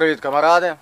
Привіт, камаради!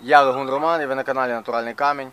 Я Легун Роман і ви на каналі Натуральний Камінь.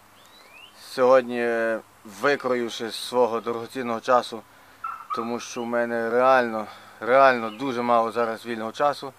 Сьогодні е, викроївши свого дорогоцінного часу, тому що в мене реально, реально дуже мало зараз вільного часу.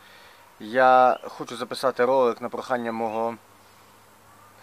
Я хочу записати ролик на прохання мого,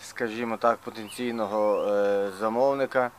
скажімо так, потенційного е, замовника.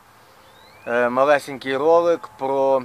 Е, малесенький ролик про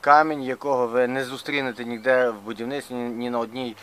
камінь, якого ви не зустрінете ніде в будівництві, ні, на одній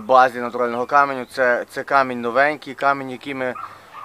базі натурального каменю. Це, це камінь новенький, камінь, який ми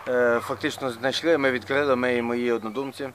е, фактично знайшли, ми відкрили, ми і мої однодумці.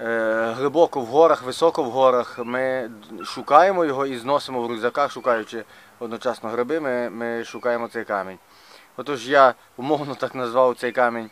Е, глибоко в горах, високо в горах. Ми шукаємо його і зносимо в рюкзаках, шукаючи одночасно гриби, ми, ми шукаємо цей камінь. Отож я умовно так назвав цей камінь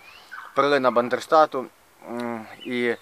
перлина Бандерштату. М, І,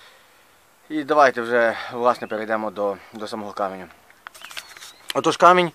і давайте вже власне перейдемо до, до самого каменю. Отож камінь,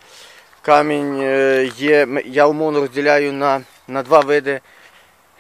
камінь е, є, я умовно розділяю на, на два види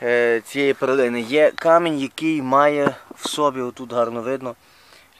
е, цієї перлини. Є камінь, який має в собі, отут гарно видно,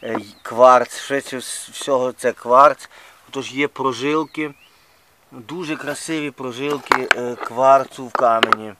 е, кварц. Швидше всього це кварц. Отож є прожилки, дуже красиві прожилки кварцу в камені.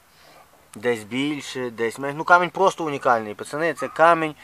Десь більше, десь менше. Ну камінь просто унікальний. Пацани, це камінь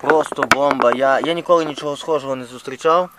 просто бомба. Я, я ніколи нічого схожого не зустрічав.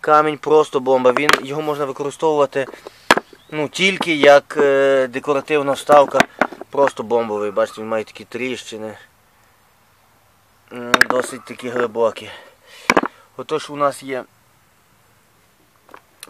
Камінь просто бомба. Він, його можна використовувати ну, тільки як е, декоративна вставка. Просто бомбовий. Бачите, він має такі тріщини. Досить такі глибокі. Отож у нас є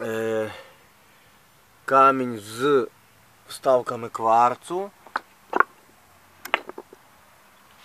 е, камінь з вставками кварцу.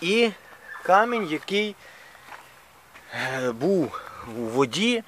І камінь, який е, був у воді,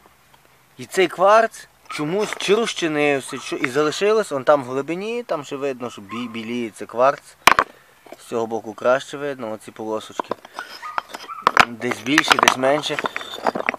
і цей кварц чомусь чи розчинився, чи- і залишилось, он там в глибині, там ще видно, що бі- біліється кварц. З цього боку краще видно, оці полосочки. Десь більше, десь менше.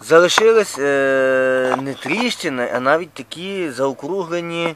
Залишились е, не тріщини, а навіть такі заокруглені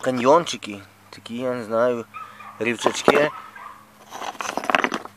каньйончики, такі, я не знаю, рівчачки.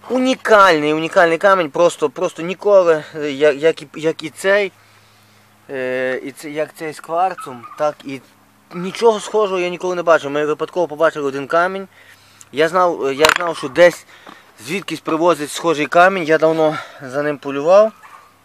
Унікальний, унікальний камінь, просто, просто ніколи, е, як, як, і, як і цей, е, і це, як цей з кварцом, так і нічого схожого я ніколи не бачив. Ми випадково побачили один камінь. Я знав, е, я знав, що десь звідкись привозять схожий камінь, я давно за ним полював.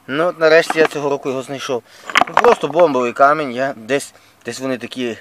Ну от нарешті я цього року його знайшов. Ну, просто бомбовий камінь, я десь, десь вони такі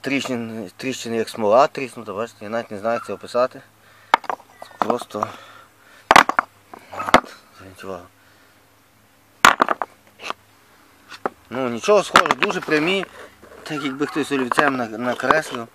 тріщини, тріщини як смола тріснута, бачите, я навіть не знаю як це описати. Просто От, зверніть увагу. Ну нічого схожого, дуже прямі, так якби хтось олівцем накреслив.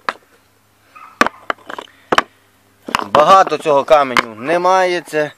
Багато цього каменю немає. Це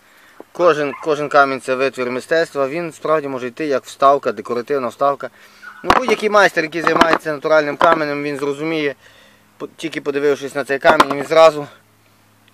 кожен, кожен камінь це витвір мистецтва. Він справді може йти як вставка, декоративна вставка. Ну, будь-який майстер, який займається натуральним каменем, він зрозуміє, тільки подивившись на цей камінь, він зразу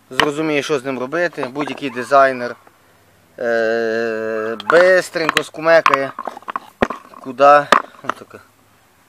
зрозуміє, що з ним робити. Будь-який дизайнер е- бистренько скумекає, куди. Ось така,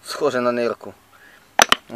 схоже на нирку.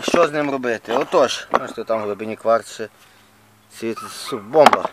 Що з ним робити? Отож, бачите, там в глибині кварц ще світить бомба.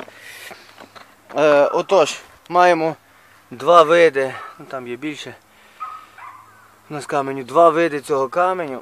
Е, отож, маємо два види, ну там є більше. У нас каменю, два види цього каменю.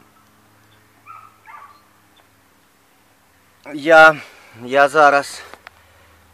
Я, я зараз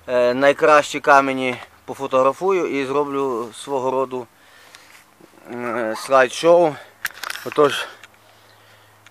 е, найкращі камені пофотографую і зроблю свого роду слайд-шоу. Отож,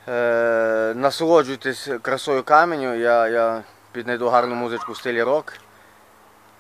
е, насолоджуйтесь красою каменю. Я, я піднайду гарну музичку в стилі рок.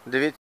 Дивіться.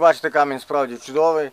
Бачите, камінь справді чудовий.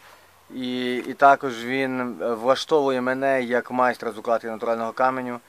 І, і також він е, влаштовує мене як майстра з укладки натурального каменю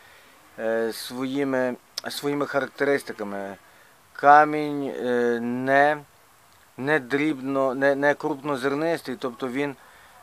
е, своїми, своїми характеристиками. Камінь е, не, не дрібно, не, не крупнозернистий, тобто він,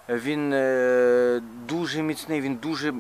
він е, дуже міцний, він дуже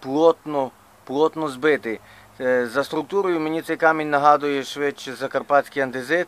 плотно, плотно збитий. Е, За структурою мені цей камінь нагадує швидше закарпатський андезит,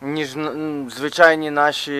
ніж звичайні наші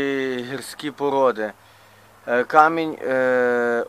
гірські породи. Е, Камінь е,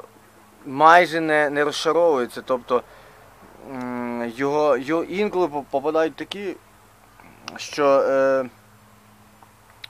майже не, не розшаровується, тобто його, його інколи попадають такі, що е,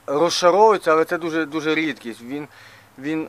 розшаровуються, але це дуже, дуже рідкість. Він, він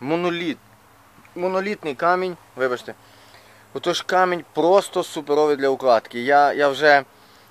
моноліт. Монолітний камінь, вибачте. Отож камінь просто суперовий для укладки. Я, я вже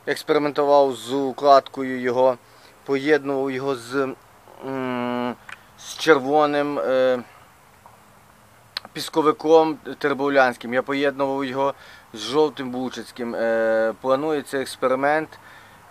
експериментував з укладкою його, поєднував його з, з червоним е, пісковиком тербовлянським. Я поєднував його з жовтим бучицьким. Е, планується експеримент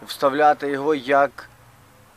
вставляти його як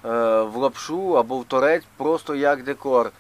е, в лапшу або в торець, просто як декор.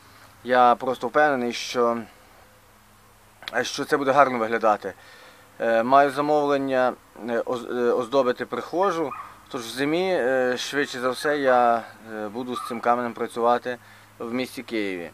Я просто впевнений, що що це буде гарно виглядати. Маю замовлення оздобити прихожу, тож в зимі, е, швидше за все, я е, буду з цим каменем працювати в місті Києві.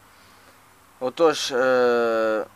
Отож, е,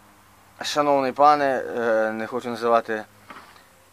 шановний пане, е, не хочу називати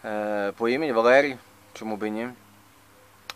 е, по імені Валерій, чому би ні.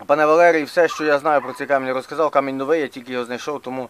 Пане Валерій, все, що я знаю про цей камінь, розказав. Камінь новий, я тільки його знайшов, тому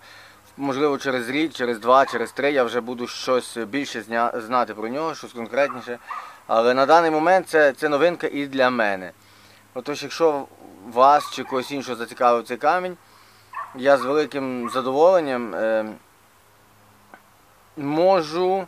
можливо через рік, через два, через три я вже буду щось більше знати про нього, щось конкретніше. Але на даний момент це, це новинка і для мене. Отож, якщо вас чи когось іншого зацікавив цей камінь, я з великим задоволенням е, можу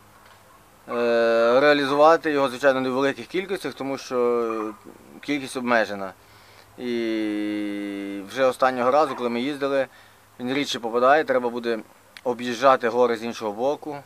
е, реалізувати його, звичайно, не в великих кількостях, тому що кількість обмежена. І вже останнього разу, коли ми їздили, він рідше попадає, треба буде об'їжджати гори з іншого боку.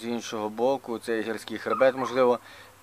З іншого боку, цей гірський хребет, можливо,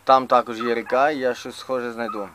там також є ріка, і я щось схоже знайду.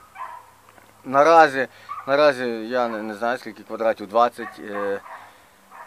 Наразі, наразі я не, не знаю, скільки квадратів 20. Е,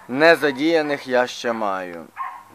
незадіяних я ще маю.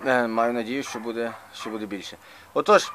Е, маю надію, що буде, що буде більше. Отож,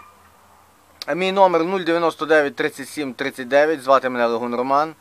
мій номер 099 37 39, звати мене Легун Роман.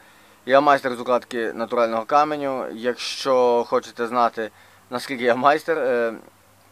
Я майстер з укладки натурального каменю. Якщо хочете знати, наскільки я майстер, е,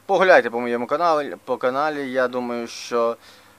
погуляйте по моєму каналі. По каналі. Я думаю, що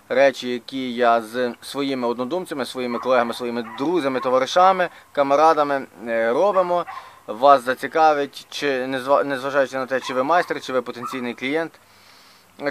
речі, які я з своїми однодумцями, своїми колегами, своїми друзями, товаришами, камарадами е, робимо, вас зацікавить, чи незважаючи на те, чи ви майстер, чи ви потенційний клієнт.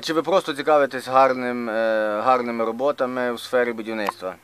Чи ви просто цікавитесь гарним, е, гарними роботами у сфері будівництва?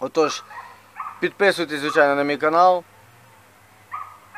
Отож, підписуйтесь, звичайно, на мій канал.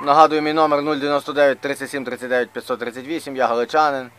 Нагадую, мій номер 099 37 39 538, я галичанин.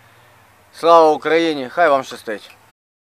Слава Україні! Хай вам щастить!